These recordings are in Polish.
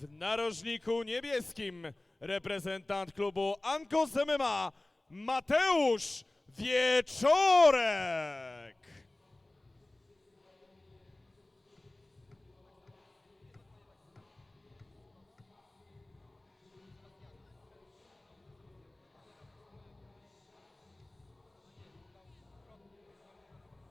W narożniku niebieskim reprezentant klubu Ankos MMA Mateusz Wieczorek.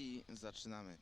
I zaczynamy.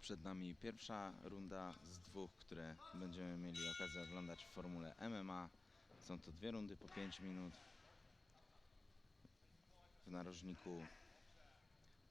Przed nami pierwsza runda z dwóch, które będziemy mieli okazję oglądać w formule MMA. Są to dwie rundy po 5 minut. W narożniku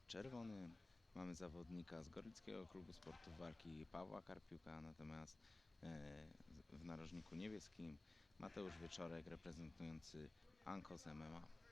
czerwonym mamy zawodnika z Gorlickiego Klubu Sportu Walki Pawła Karpiuka, natomiast e, w narożniku niebieskim Mateusz Wieczorek reprezentujący Ankos MMA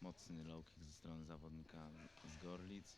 mocny low kick ze strony zawodnika z Gorlic.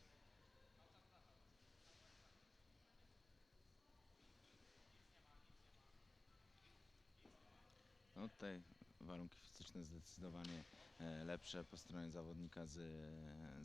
No tutaj warunki fizyczne zdecydowanie e, lepsze po stronie zawodnika z,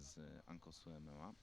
z Ankosu MMA.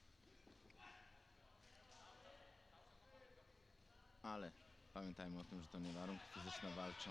Ale pamiętajmy o tym, że to nie warunki fizyczne walczą,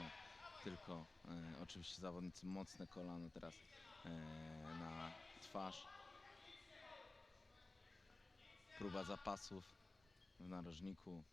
tylko e, oczywiście zawodnicy mocne kolano teraz na twarz. Próba zapasów w narożniku.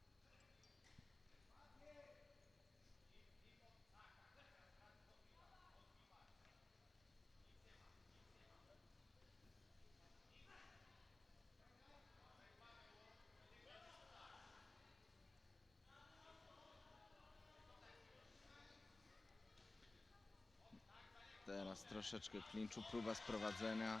Teraz troszeczkę klinczu, próba sprowadzenia.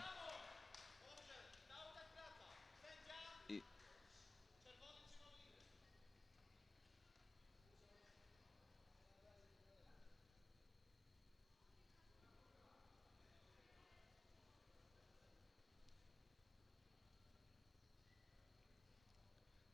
I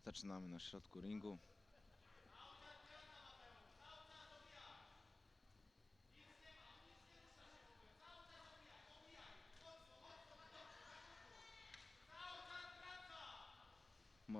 Zaczynamy na środku ringu.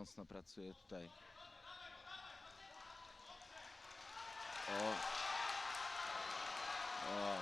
Mocno pracuje tutaj. O. O.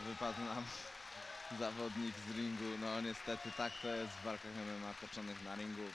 Wypadł nam zawodnik z ringu. No niestety tak to jest w walkach MMA toczonych na ringu.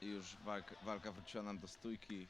I już walka, walka wróciła nam do stójki.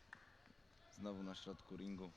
Znowu na środku ringu.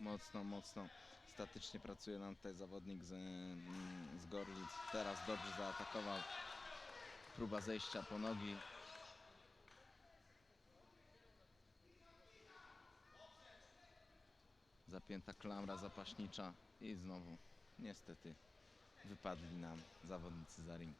Mocno, mocno statycznie pracuje nam tutaj zawodnik z, mm, z Gorlic. Teraz dobrze zaatakował. Próba zejścia po nogi. Zapięta klamra zapaśnicza i znowu niestety wypadli nam zawodnicy za ring.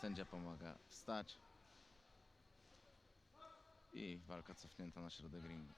Sędzia pomaga wstać i walka cofnięta na środek ringu.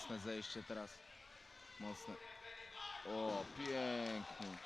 Mocne zejście teraz. Mocne. O, pięknie.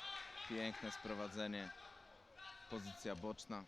Piękne sprowadzenie. Pozycja boczna.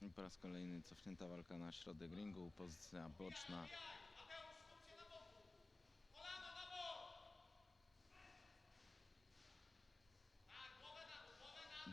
I po raz kolejny cofnięta walka na środek ringu, pozycja boczna.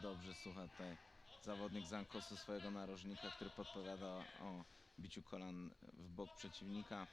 Dobrze słucha tutaj zawodnik z Ankosu swojego narożnika, który podpowiada o biciu kolan w bok przeciwnika.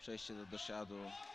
Przejście do dosiadu.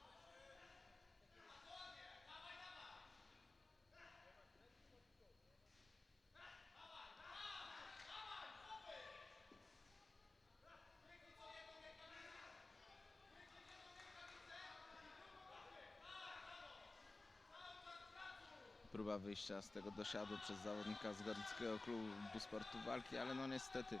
Próba wyjścia z tego dosiadu przez zawodnika z Gorlickiego Klubu Sportu Walki, ale no niestety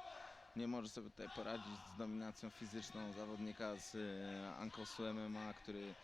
nie może sobie tutaj poradzić z dominacją fizyczną zawodnika z e, Ankosu MMA, który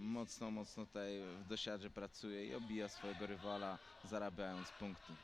mocno, mocno tutaj w dosiadzie pracuje i obija swojego rywala, zarabiając punkty.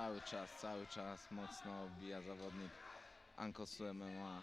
Cały czas, cały czas mocno obija zawodnik Ankosu MMA.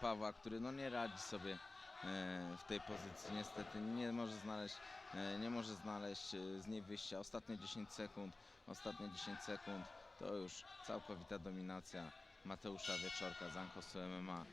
Pawła, który no nie radzi sobie e, w tej pozycji. Niestety nie może znaleźć, e, nie może znaleźć e, z niej wyjścia. Ostatnie 10 sekund, ostatnie 10 sekund to już całkowita dominacja Mateusza Wieczorka z Ankosu MMA.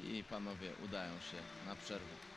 I panowie udają się na przerwę.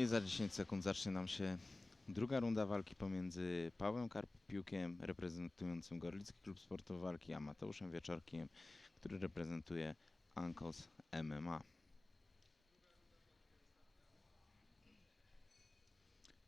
I za 10 sekund zacznie nam się druga runda walki pomiędzy Pawłem Karpiukiem, reprezentującym Gorlicki Klub Sportowy Walki, a Mateuszem Wieczorkiem, który reprezentuje Ankos MMA.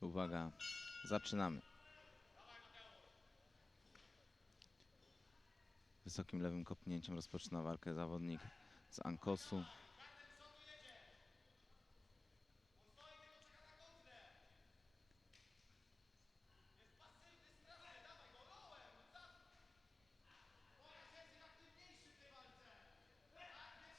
Uwaga, zaczynamy. Wysokim lewym kopnięciem rozpoczyna walkę zawodnik z Ankosu.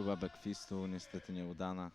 Próba backfistu niestety nieudana.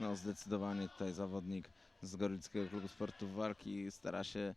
No zdecydowanie tutaj zawodnik z Gorlickiego Klubu Sportów Walki stara się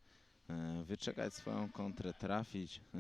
e, wyczekać swoją kontrę, trafić e,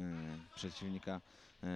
przeciwnika e,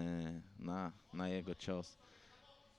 na, na jego cios.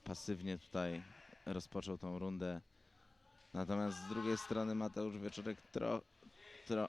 Pasywnie tutaj rozpoczął tą rundę. Natomiast z drugiej strony Mateusz Wieczorek tro,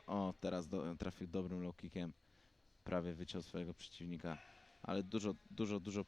o, teraz do, trafił dobrym low kickiem. Prawie wyciął swojego przeciwnika, ale dużo, dużo, dużo,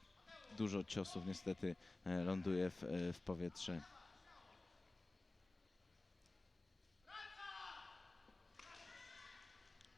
dużo ciosów niestety e, ląduje w, e, w powietrze.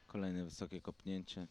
Kolejne wysokie kopnięcie.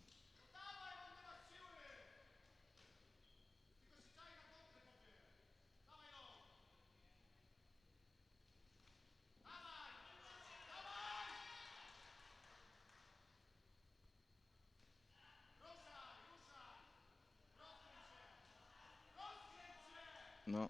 No,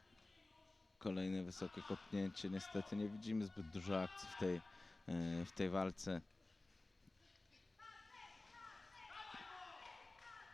kolejne wysokie kopnięcie. Niestety nie widzimy zbyt dużo akcji w tej, e, w tej walce.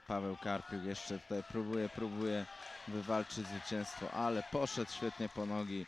Paweł Karpiuk jeszcze tutaj próbuje, próbuje wywalczyć zwycięstwo, ale poszedł świetnie po nogi,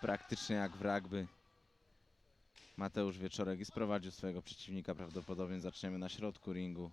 praktycznie jak w rugby. Mateusz Wieczorek i sprowadził swojego przeciwnika, prawdopodobnie zaczniemy na środku ringu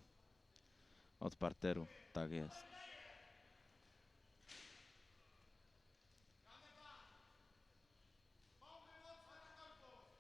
od parteru, tak jest.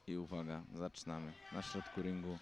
I uwaga, zaczynamy na środku ringu.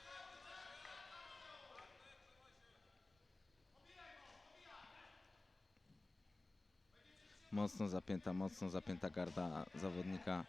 Mocno zapięta, mocno zapięta garda zawodnika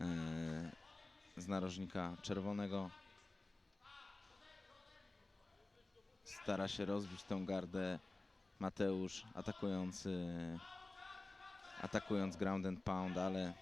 e, z narożnika czerwonego. Stara się rozbić tą gardę Mateusz, atakujący, atakując ground and pound, ale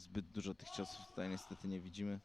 zbyt dużo tych ciosów tutaj niestety nie widzimy.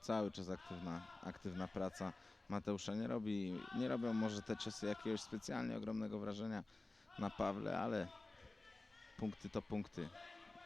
Cały czas aktywna, aktywna praca Mateusza. Nie, robi, nie robią może te ciosy jakiegoś specjalnie ogromnego wrażenia na Pawle, ale punkty to punkty,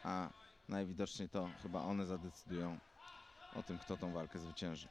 a najwidoczniej to chyba one zadecydują o tym, kto tą walkę zwycięży.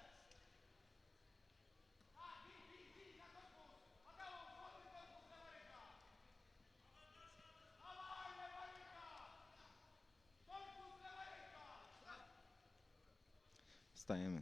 Wstajemy.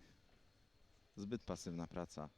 Zbyt pasywna praca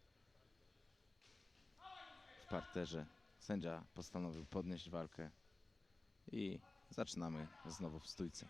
w parterze. Sędzia postanowił podnieść walkę i zaczynamy znowu w stójce.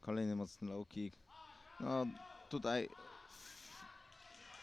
Kolejny mocny low kick. No tutaj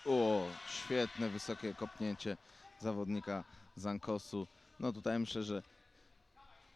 o, świetne wysokie kopnięcie zawodnika Zankosu. No tutaj myślę, że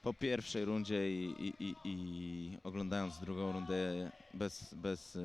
po pierwszej rundzie i, i, i, i oglądając drugą rundę bez, bez, e,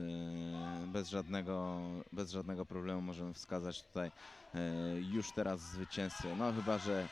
bez, żadnego, bez żadnego problemu możemy wskazać tutaj e, już teraz zwycięstwo. No chyba, że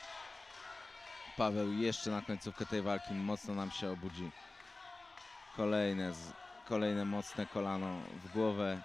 Paweł jeszcze na końcówkę tej walki mocno nam się obudzi. Kolejne, kolejne mocne kolano w głowę.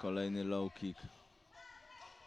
Kolejny low kick.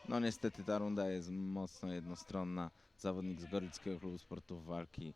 No niestety ta runda jest mocno jednostronna. Zawodnik z Gorlickiego Klubu Sportów Walki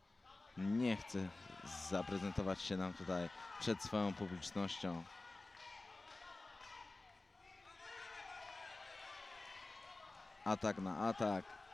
nie chce zaprezentować się nam tutaj przed swoją publicznością. Atak na atak.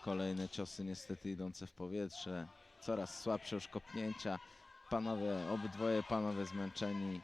Kolejne ciosy niestety idące w powietrze. Coraz słabsze już kopnięcia. Panowie, obydwoje panowie zmęczeni.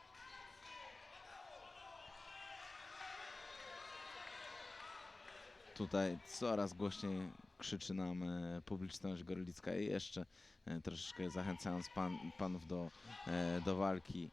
Tutaj coraz głośniej krzyczy nam e, publiczność gorlicka i jeszcze e, troszeczkę zachęcając pan, panów do, e, do walki.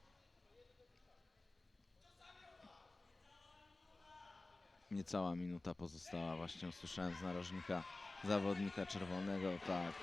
Niecała minuta pozostała, właśnie usłyszałem z narożnika zawodnika czerwonego. Tak.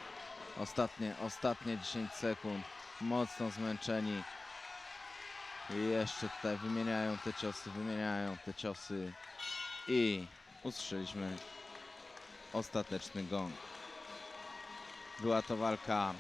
Ostatnie, ostatnie 10 sekund. Mocno zmęczeni. I jeszcze tutaj wymieniają te ciosy, wymieniają te ciosy. I usłyszeliśmy ostateczny gong. Była to walka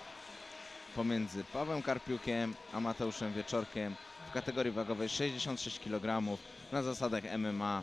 pomiędzy Pawłem Karpiukiem a Mateuszem Wieczorkiem w kategorii wagowej 66 kg na zasadach MMA.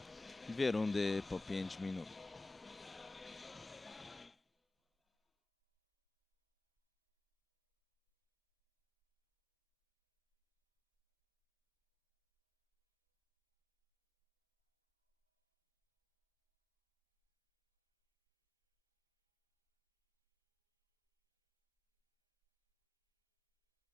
Dwie rundy po 5 minut.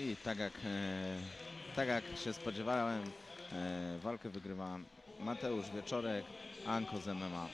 I tak jak, e, tak jak się spodziewałem, e, walkę wygrywa Mateusz Wieczorek, Anko z MMA.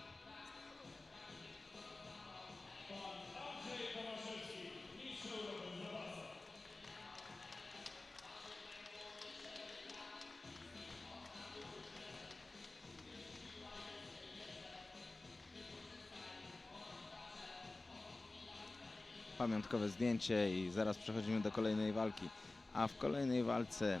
Pamiątkowe zdjęcie i zaraz przechodzimy do kolejnej walki. A w kolejnej walce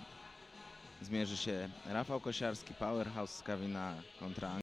zmierzy się Rafał Kosiarski, Powerhouse z Kawina kontra